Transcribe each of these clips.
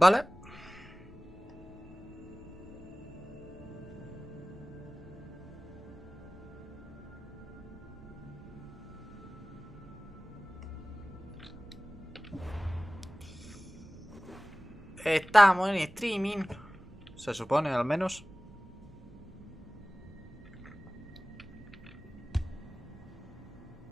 Vale. Estamos en streaming. Se supone, al menos.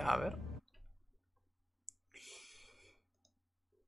Vale, a ver.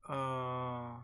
Ah.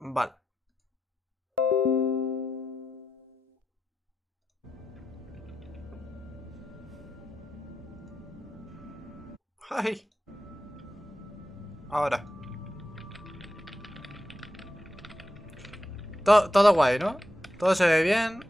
Vale. Ahora. To- todo guay, ¿no? Todo se ve bien.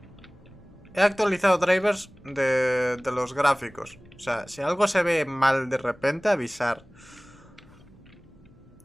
He actualizado drivers de, de los gráficos. O sea, si algo se ve mal de repente, avisar.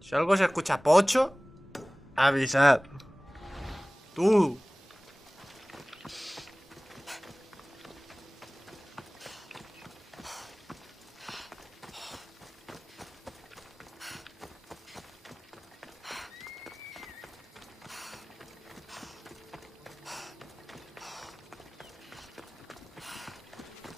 Si algo se escucha pocho, avisar. Tú.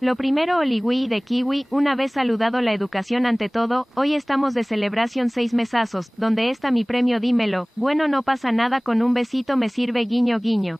Lo primero Oliwi de Kiwi, una vez saludado la educación ante todo, hoy estamos de celebración seis mesazos, donde está mi premio dímelo, bueno no pasa nada con un besito me sirve guiño guiño.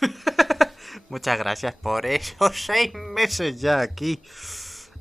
Muchas gracias por esos seis meses ya aquí.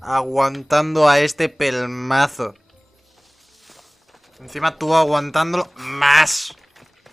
Aguantando a este pelmazo. Encima tú aguantándolo más.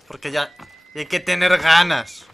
Porque ya hay que tener ganas.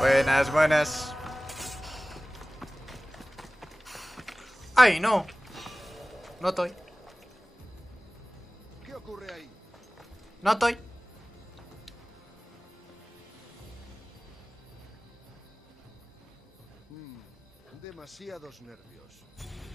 Buenas, buenas. ¡Ay, no! No estoy. ¿Qué ocurre ahí? No estoy. Demasiados nervios.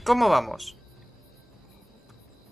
¿Cómo vamos?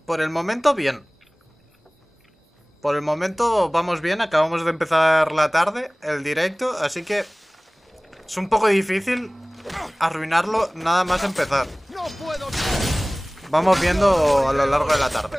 Por el momento, bien. Por el momento vamos bien, acabamos de empezar la tarde, el directo, así que es un poco difícil arruinarlo nada más empezar. Vamos viendo a lo largo de la tarde.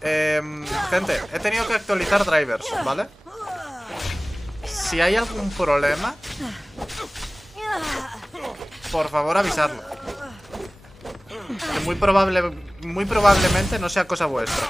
Em, gente, he tenido que actualizar drivers, ¿vale? Si hay algún problema, por favor avisadlo. Que muy probable, muy probablemente no sea cosa vuestra.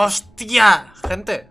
¡Hostia! Gente.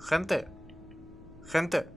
Gente. Gente.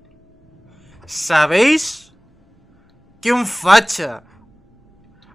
¿Sabéis? Que un facha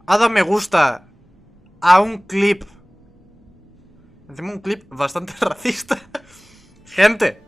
ha dado me gusta a un clip. Encima un clip bastante racista. Gente.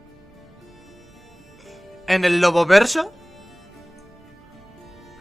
En el Loboverso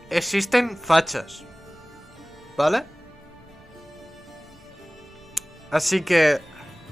existen fachas. ¿Vale? Así que,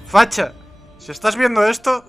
facha, si estás viendo esto,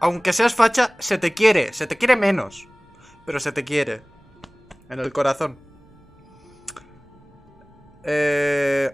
aunque seas facha, se te quiere, se te quiere menos, pero se te quiere, en el corazón. Eh...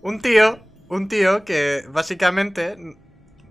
Un tío, un tío que básicamente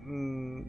mm,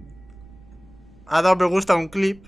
ha dado me gusta a un clip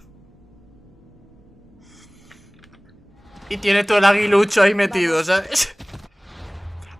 y tiene todo el aguilucho ahí metido, ¿sabes?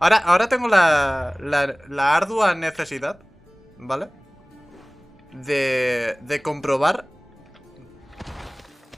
Ahora, ahora tengo la, la, la ardua necesidad, ¿vale? De, de comprobar.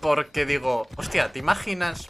Porque digo, hostia, ¿te imaginas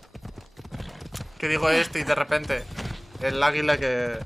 que digo esto y de repente el águila que,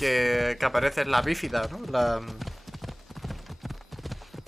que, que aparece es la bífida, ¿no? La,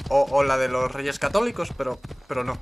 o, o la de los reyes católicos, pero, pero no.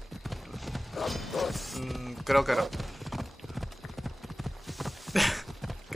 Mm, creo que no.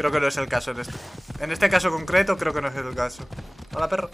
Creo que no es el caso en este. En este caso concreto, creo que no es el caso. Hola, perro.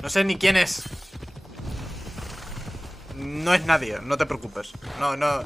No sé ni quién es. No es nadie, no te preocupes. No, no.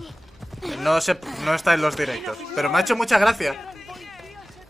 No, se, no está en los directos. Pero me ha hecho mucha gracia.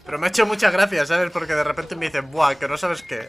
Pero me ha hecho mucha gracia, ¿sabes? Porque de repente me dice, buah, que no sabes qué.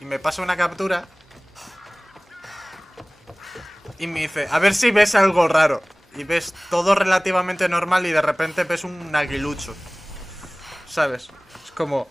Y me pasa una captura. Y me dice, a ver si ves algo raro. Y ves todo relativamente normal y de repente ves un aguilucho. ¿Sabes? Es como...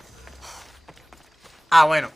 Ah, bueno.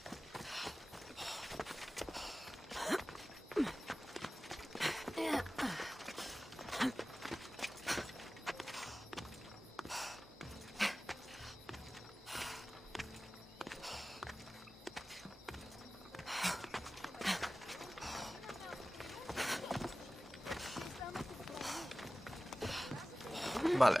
Vale.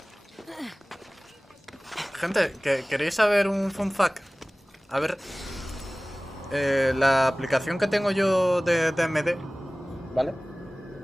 Gente, ¿que- ¿queréis saber un fun fact? A ver. eh, la aplicación que tengo yo de DMD. ¿Vale?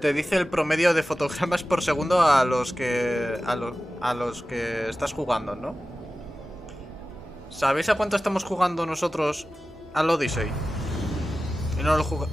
Te dice el promedio de fotogramas por segundo a los que. a, lo- a los que estás jugando, ¿no? ¿Sabéis a cuánto estamos jugando nosotros al Odyssey? Y no lo,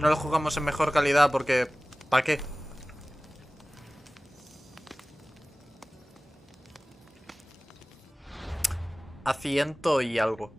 no lo jugamos en mejor calidad porque. ¿Para qué? A ciento y algo.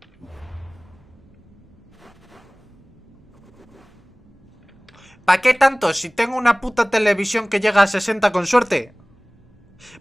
¿Para qué tanto? Si tengo una puta televisión que llega a 60 con suerte.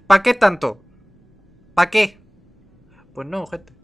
¿Para qué tanto? ¿Para qué? Pues no, gente.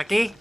Aquí.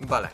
Vale.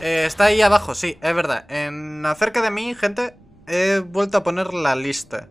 Eh, está ahí abajo, sí, es verdad. En acerca de mí, gente, he vuelto a poner la lista.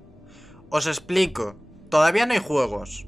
Os explico. Todavía no hay juegos.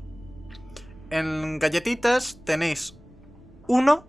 En galletitas tenéis uno,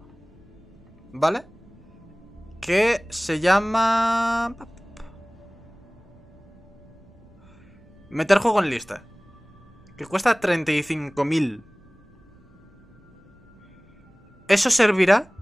¿vale? Que se llama... Meter juego en lista. Que cuesta 35.000. Eso servirá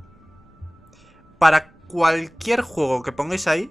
para cualquier juego que pongáis ahí.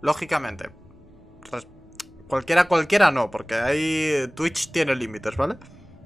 Lógicamente. Res- Cualquiera, cualquiera no, porque ahí Twitch tiene límites, ¿vale?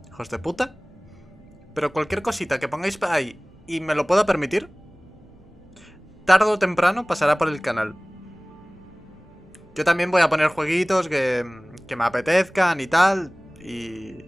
Hijos de puta. Pero cualquier cosita que pongáis ahí y me lo pueda permitir, tarde o temprano pasará por el canal. Yo también voy a poner jueguitos que, que me apetezcan y tal. Y,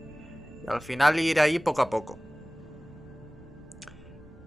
y al final ir ahí poco a poco.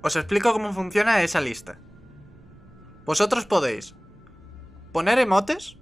Os explico cómo funciona esa lista. Vosotros podéis poner emotes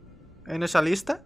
en esa lista,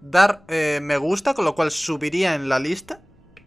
dar eh, me gusta, con lo cual subiría en la lista,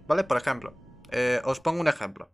¿vale? Por ejemplo, eh, os pongo un ejemplo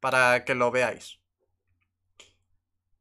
para que lo veáis.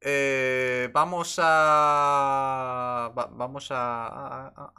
Eh, vamos a... va- vamos a- a-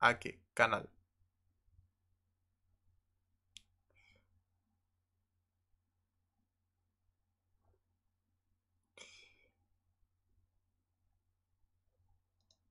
Aquí, canal.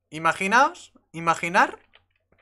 Imaginaos, imaginar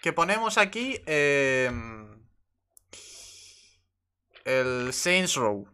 que ponemos aquí em, el Saints Row.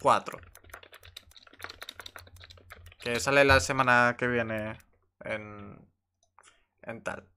4. Que sale la semana que viene en, en tal.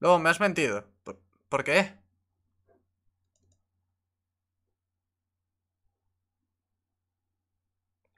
Luego, me has mentido. ¿Por, ¿por qué?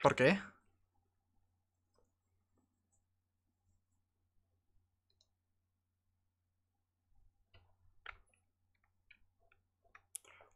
¿Por qué?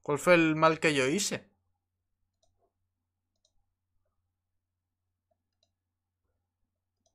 ¿Cuál fue el mal que yo hice?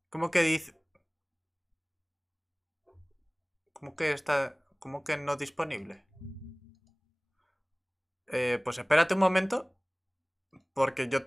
¿Cómo que dice? ¿Cómo que está? ¿Cómo que no disponible? Eh, pues espérate un momento. Porque yo...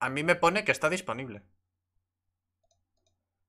A mí me pone que está disponible.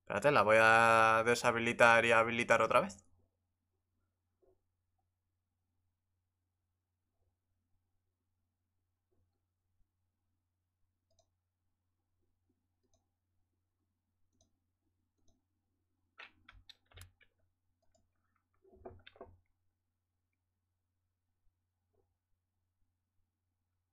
Espérate, la voy a deshabilitar y habilitar otra vez.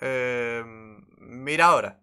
Eh, mira ahora.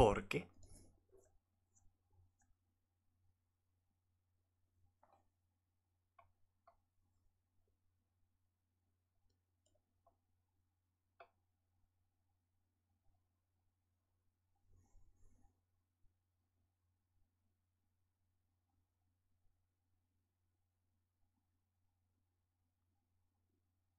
¿Por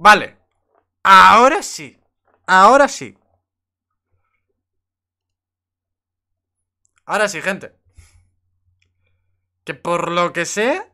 Vale. Ahora sí. Ahora sí. Ahora sí, gente. Que por lo que sé,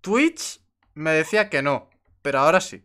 Twitch me decía que no. Pero ahora sí.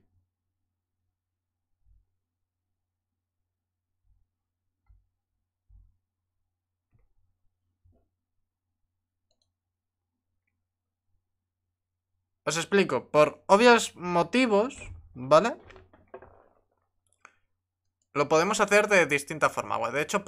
Os explico. Por obvios motivos, ¿vale? Lo podemos hacer de distinta forma. De hecho,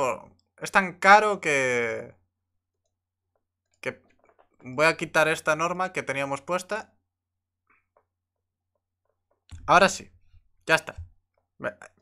es tan caro que... Que voy a quitar esta norma que teníamos puesta. Ahora sí. Ya está.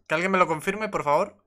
Que alguien me lo confirme, por favor.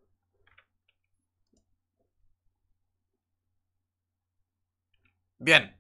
Bien.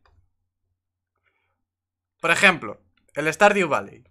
Por ejemplo, el Stardew Valley.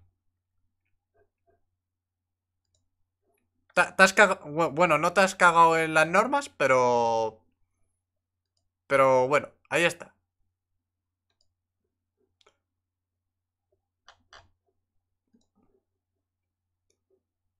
Te, has cagado... Bueno, no te has cagado en las normas, pero... Pero bueno, ahí está.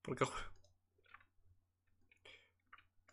Porque...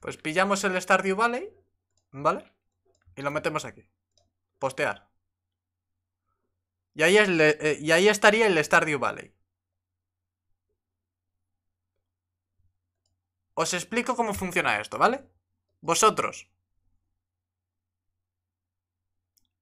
Pues pillamos el Stardew Valley, ¿vale? Y lo metemos aquí. Postear. Y ahí, eh, y ahí estaría el Stardew Valley. Os explico cómo funciona esto, ¿vale? Vosotros.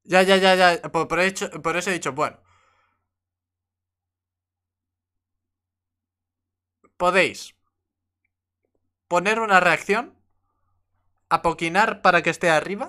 Ya, ya, ya, ya. Por, hecho, por eso he dicho, bueno. Podéis poner una reacción, apoquinar para que esté arriba,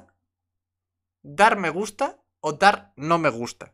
dar me gusta o dar no me gusta.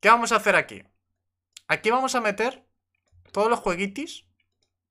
¿Qué vamos a hacer aquí? Aquí vamos a meter todos los jueguitis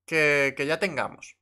que, ya tengamos.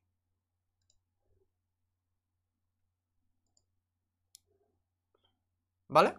¿Vale?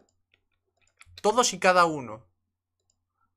Todos y cada uno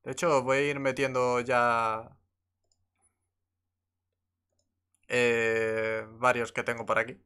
De hecho, voy a ir metiendo ya... eh, varios que tengo por aquí.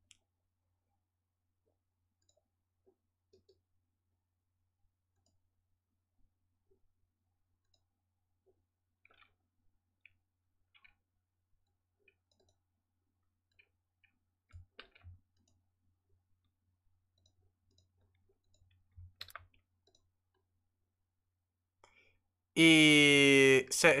Y... se-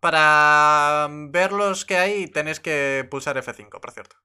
para ver los que hay tenéis que pulsar F5, por cierto.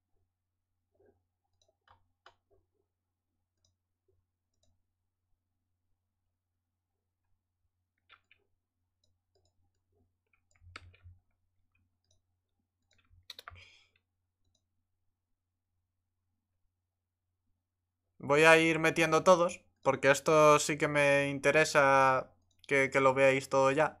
Voy a ir metiendo todos, porque esto sí que me interesa que, lo veáis todo ya.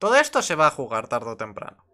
Todo esto se va a jugar tarde o temprano.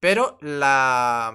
Pero la...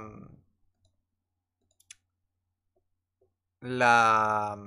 La...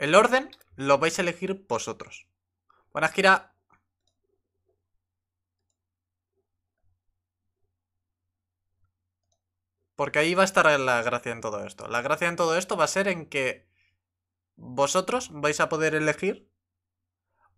El orden lo vais a elegir vosotros. Buenas, Kira. Porque ahí va a estar la gracia en todo esto. La gracia en todo esto va a ser en que vosotros vais a poder elegir,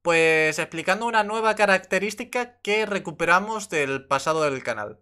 pues explicando una nueva característica que recuperamos del pasado del canal.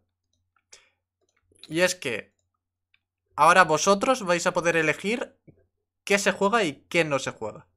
Y es que ahora vosotros vais a poder elegir qué se juega y qué no se juega.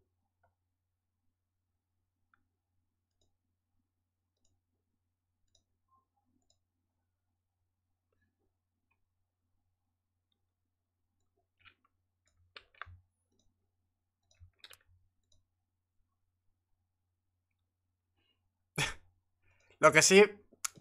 Lo que sí,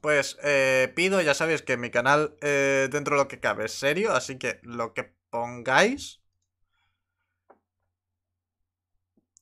pues eh, pido, ya sabéis que mi canal eh, dentro de lo que cabe es serio, así que lo que pongáis,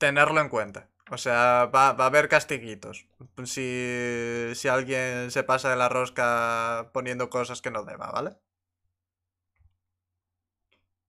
tenerlo en cuenta. O sea, va, va a haber castiguitos. Si, si alguien se pasa de la rosca poniendo cosas que no deba, ¿vale?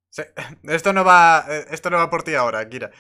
Sí, Esto no va. eh, Esto no va por ti ahora, Kira.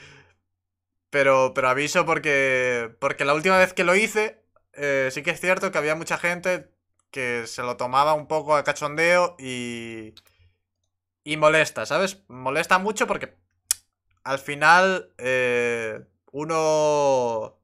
Pero, pero aviso porque. Porque la última vez que lo hice. eh, sí que es cierto que había mucha gente que se lo tomaba un poco a cachondeo y. Y molesta, ¿sabes? Molesta mucho porque. Al final. eh, uno.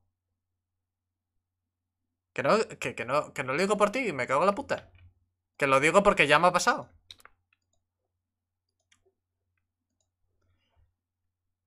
Que no, que, no, que no lo digo por ti, me cago en la puta. Que lo digo porque ya me ha pasado.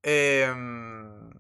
Em,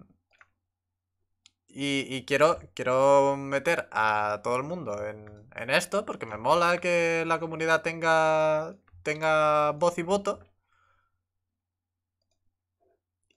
y, y quiero, quiero meter a todo el mundo en, en esto porque me mola que la comunidad tenga, tenga voz y voto.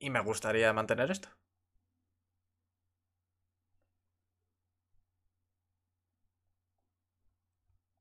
Y me gustaría mantener esto.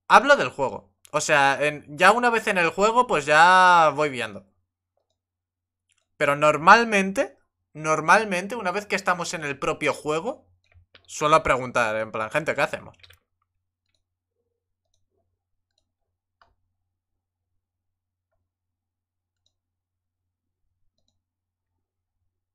Hablo del juego. O sea, ya una vez en el juego, pues ya voy viendo. Pero normalmente, normalmente, una vez que estamos en el propio juego, suelo preguntar, en plan, gente, ¿qué hacemos?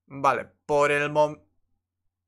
Vale, por el momento...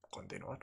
Continuar.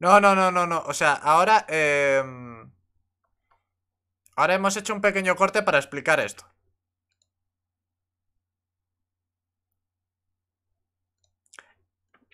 No, no, no, no, no. O sea, ahora... em, Ahora hemos hecho un pequeño corte para explicar esto.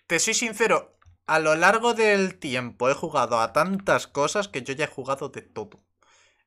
Te soy sincero, a lo largo del tiempo he jugado a tantas cosas que yo ya he jugado de todo.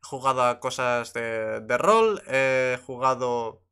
He jugado a cosas de, de rol, he jugado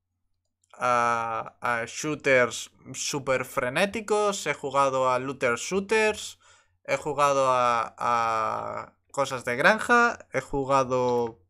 a, a shooters super frenéticos, he jugado a looter shooters, he jugado a, a cosas de granja, he jugado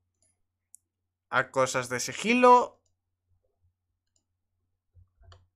a cosas de sigilo.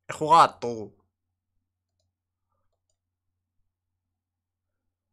He jugado a todo.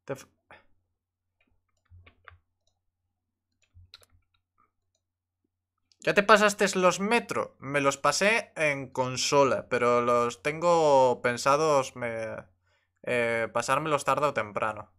Te f- ¿Ya te pasaste los metro? Me los pasé en consola, pero los tengo pensados eh, pasármelos tarde o temprano.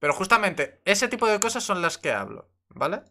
Pero justamente ese tipo de cosas son las que hablo, ¿vale?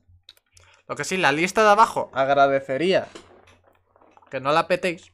Lo que sí, la lista de abajo agradecería que no la petéis,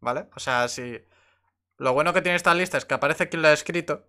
¿vale? O sea, si... Lo bueno que tiene esta lista es que aparece quien lo ha escrito.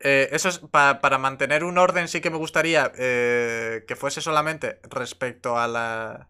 Eh, eso es para mantener un orden sí que me gustaría eh, que fuese solamente respecto a la,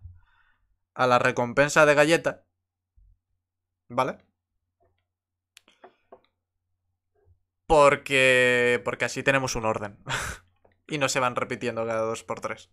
a la recompensa de galleta. ¿Vale? Porque, porque así tenemos un orden. y no se van repitiendo cada dos por tres.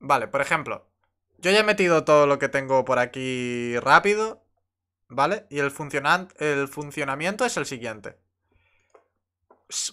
Vale, por ejemplo, yo ya he metido todo lo que tengo por aquí rápido, ¿vale? Y el, el funcionamiento es el siguiente.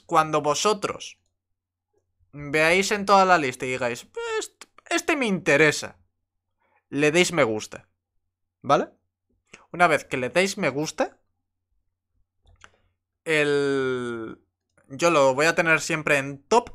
Cuando vosotros veáis en toda la lista y digáis, este, este me interesa, le deis me gusta, ¿vale? Una vez que le deis me gusta, el... Yo lo voy a tener siempre en top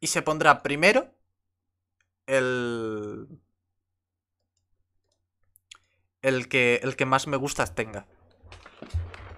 y se pondrá primero el... El que, el que más me gustas tenga.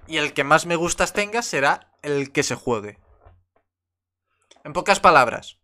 Y el que más me gustas tenga será el que se juegue. En pocas palabras,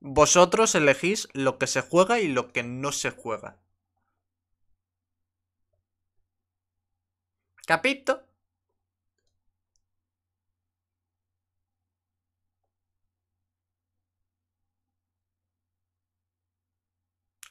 vosotros elegís lo que se juega y lo que no se juega. ¿Capito?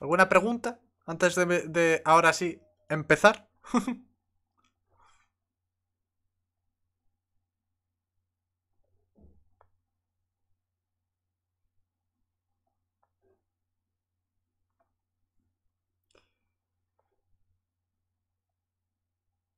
¿Alguna pregunta? Antes de, de ahora sí, empezar.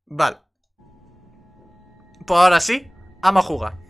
Vale. Pues ahora sí, ama jugar.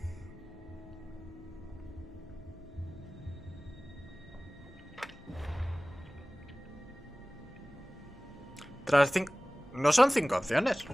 Tras cinco... No son cinco opciones.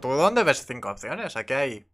¿Tú dónde ves cinco opciones? Aquí hay...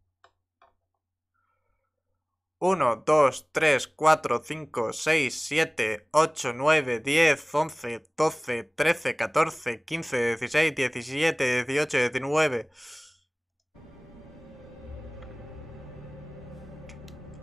1, 2, 3, 4, 5, 6, 7, 8, 9, 10, 11, 12, 13, 14, 15, 16, 17, 18, 19...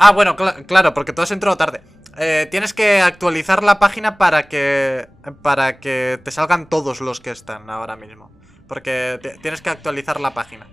Ah, bueno, claro, porque tú has entrado tarde. Eh, tienes que actualizar la página para que, para que te salgan todos los que están ahora mismo. Porque tienes que actualizar la página.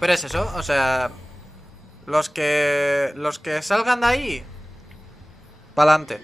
Pero es eso, o sea... Los que... Los que salgan de ahí... Pa'lante.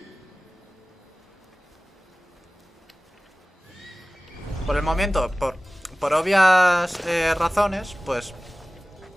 Por el momento, por, por obvias eh, razones, pues...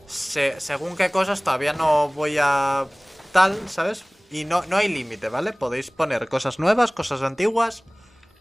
según qué cosas todavía no voy a... Tal, ¿sabes? Y no, no hay límite, ¿vale? Podéis poner cosas nuevas, cosas antiguas...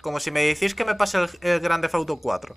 Como si me decís que me pase el, el Grande Auto 4.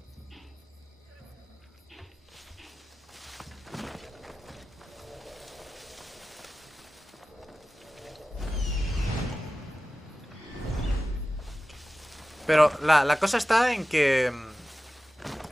Pero la, cosa está en que...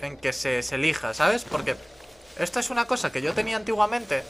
En que se, elija, ¿sabes? Porque esto es una cosa que yo tenía antiguamente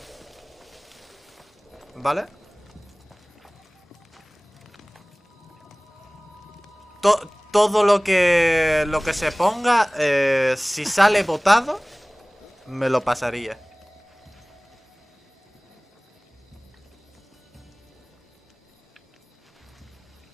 ¿Vale? todo lo que lo que se ponga, eh, si sale votado, me lo pasaría.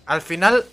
Al final,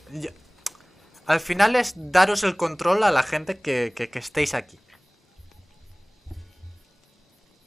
al final es daros el control a la gente que, estéis aquí.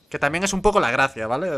Que también es un poco la gracia, ¿vale?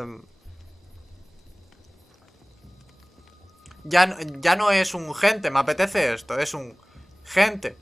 Ya, ya no es un gente, me apetece esto, es un gente.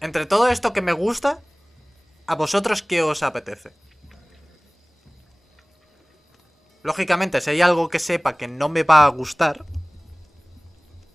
Entre todo esto que me gusta, ¿a vosotros qué os apetece? Lógicamente, si hay algo que sepa que no me va a gustar,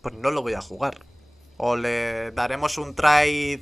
pues no lo voy a jugar. O le daremos un trade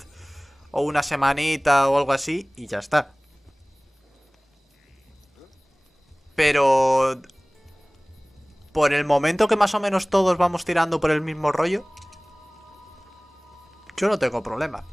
o una semanita o algo así y ya está. Pero por el momento que más o menos todos vamos tirando por el mismo rollo, yo no tengo problema.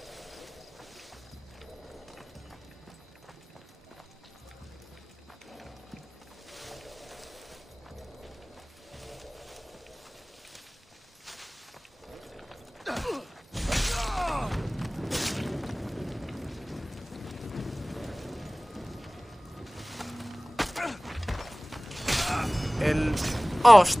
¡Host!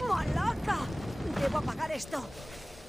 ¡Malaca! Debo apagar esto.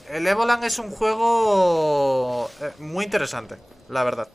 El Evolan es un juego eh, muy interesante, la verdad.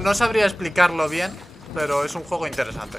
No, sabría explicarlo bien, pero es un juego interesante.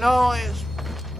No es...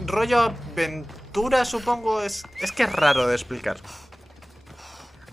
Rollo aventura, supongo, es... Es que es raro de explicar.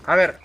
A ver...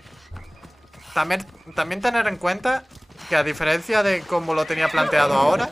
También, también tener en cuenta que a diferencia de como lo tenía planteado ahora,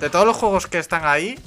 de todos los juegos que están ahí,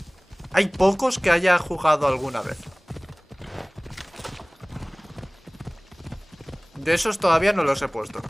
hay pocos que haya jugado alguna vez. De esos todavía no los he puesto.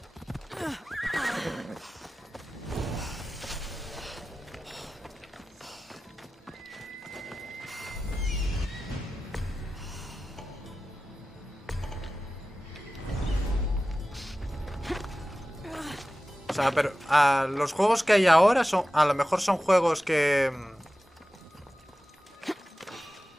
Sea, pero ah, los juegos que hay ahora son, a lo mejor son juegos que...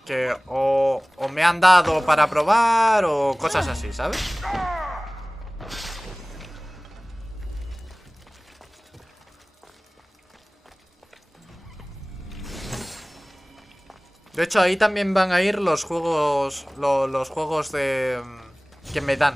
Que o, me han dado para probar o cosas así, ¿sabes? De hecho, ahí también van a ir los juegos, lo- los juegos de... que me dan.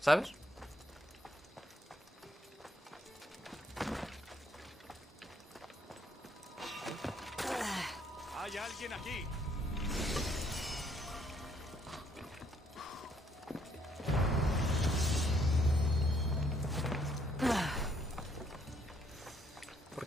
¿Sabes?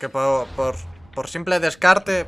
Porque por, por, por simple descarte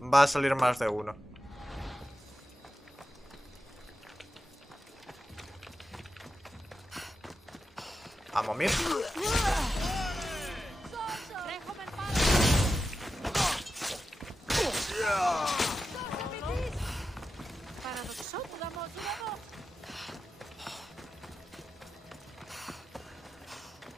va a salir más de uno. Vamos, mir.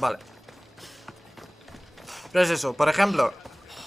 Vale. Pero es eso, por ejemplo,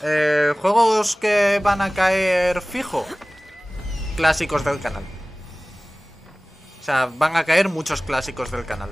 eh, juegos que van a caer fijo, clásicos del canal. O sea, van a caer muchos clásicos del canal.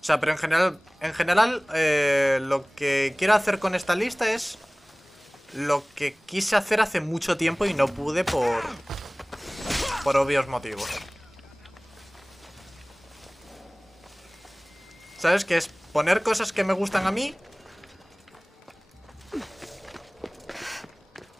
O sea, pero en general, en general, eh, lo que quiero hacer con esta lista es lo que quise hacer hace mucho tiempo y no pude por, por obvios motivos. ¿Sabes? Que es poner cosas que me gustan a mí.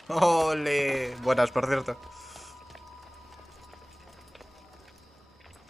Ole. Buenas, por cierto.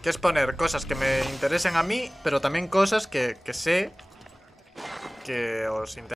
Que es poner cosas que me interesen a mí, pero también cosas que, que sé que os interesan.